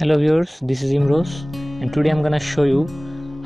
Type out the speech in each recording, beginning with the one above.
hello viewers this is imros and today i'm gonna show you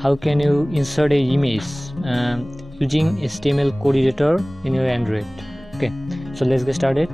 how can you insert a image um, using html code editor in your android. Okay so let's get started.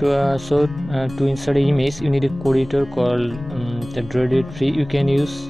To uh, so uh, to insert an image you need a code editor called um, the Droid free you can use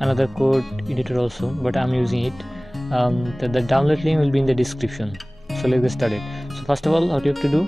another code editor also but i'm using it. Um, the, the download link will be in the description. So let's get started. So first of all what you have to do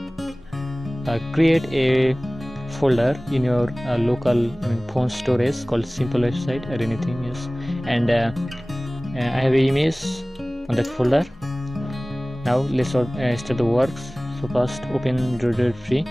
uh, create a folder in your uh, local I mean, phone storage called simple website or anything else and uh, uh, I have an image on that folder. Now let's uh, start the works. So first open Droid free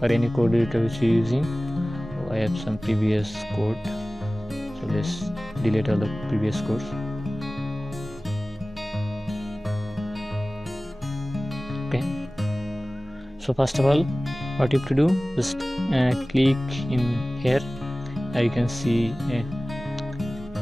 or any code editor which you're using. Oh, I have some previous code. So let's delete all the previous codes. Okay. So first of all what you have to do just uh, click in here. Uh, you can see a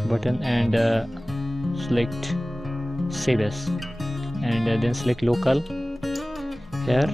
button and uh, select save as. And uh, then select local. Here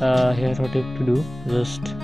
uh, here what you have to do just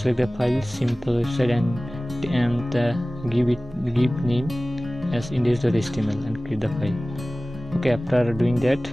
select the file simple website and and uh, give it give name as index.html and create the file. Okay after doing that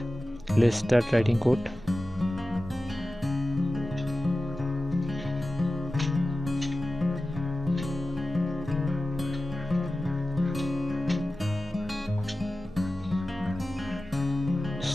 let's start writing code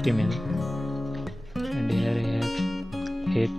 HTML and here I have it.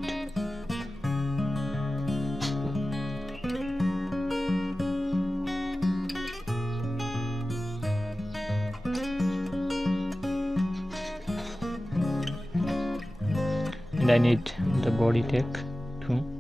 And I need the body tag too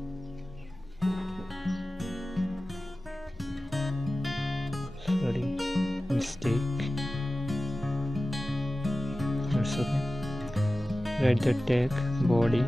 that's okay write the tag body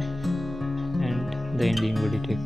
and the ending body tag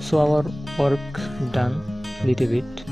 so our work done little bit.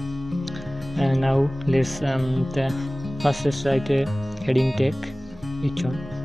And now let's um the first let's write a heading tag h1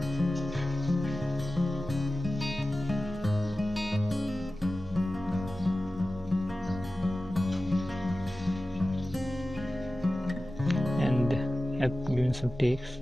I've given some text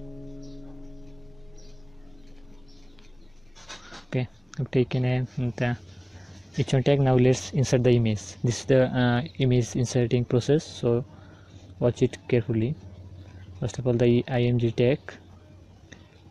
okay I've taken a the one tag. Now let's insert the image. This is the uh, image inserting process so watch it carefully. First of all the img tag.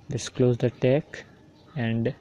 Let's close the tag and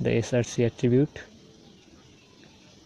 the src attribute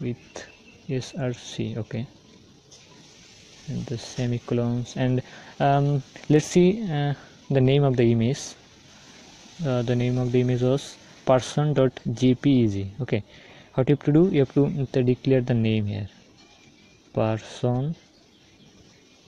with src okay the semicolons. And um, let's see uh, the name of the image. Uh, the name of the image was person.jpeg okay. What you have to do you have to, to declare the name here. person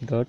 dot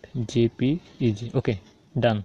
okay. Done.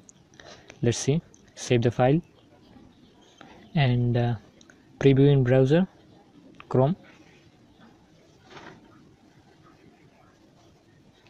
Let's see. Save the file. And uh, preview in browser chrome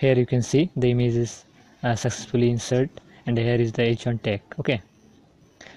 here you can see the image is uh, successfully insert and here is the h1 tag okay?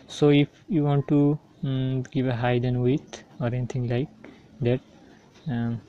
So if you want to um, give a height and width or anything like that um,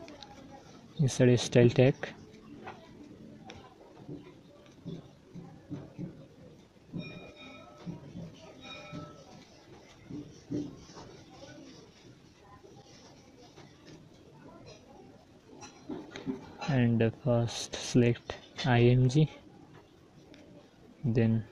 insert a style tag and first select img then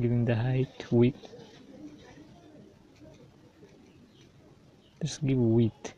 giving the height width. Let's give width.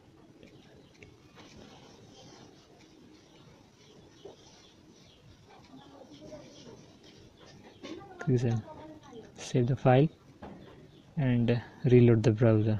Save the file and reload the browser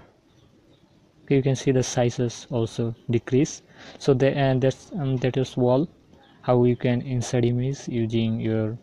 you can see the sizes also decrease. So the, and that's um, that is wall how you can insert image using your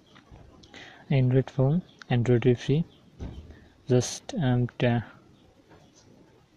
android phone android free just um,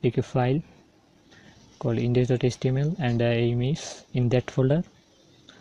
take a file called index.html and uh, image in that folder.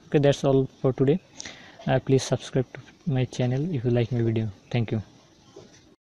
Okay that's all for today. Uh, please subscribe to my channel if you like my video. Thank you